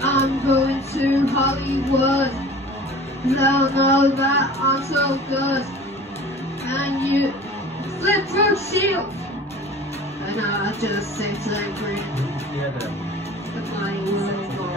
I'm going to Hollywood. They'll know that I'm so good. And you flip through shield, And I'll just say to them, Green. Yeah. The flying words.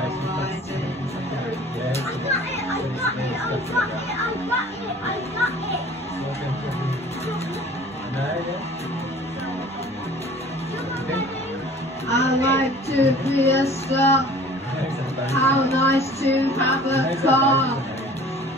I like to be a star. How nice to have a car.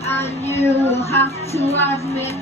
And you will have to admit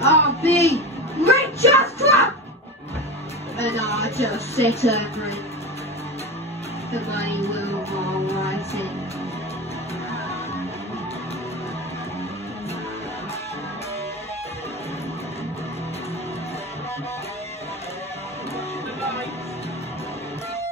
I'll be rich as crap. And I'll just sit and grin. The money will roll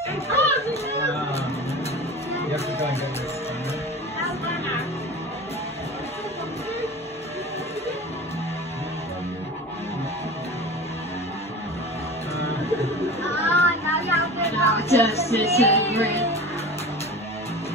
You have to go and get.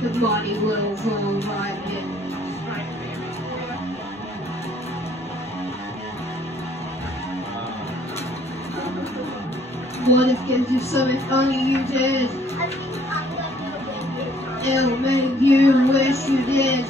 The money will roll right What if gives you something only you did? It'll make you wish you did.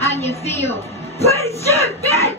And you feel pretty stupid!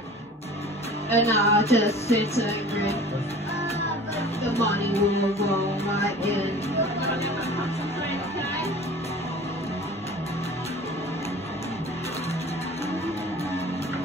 And I just sit and grin. The money will roll right in.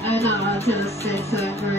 And I just sit and grin.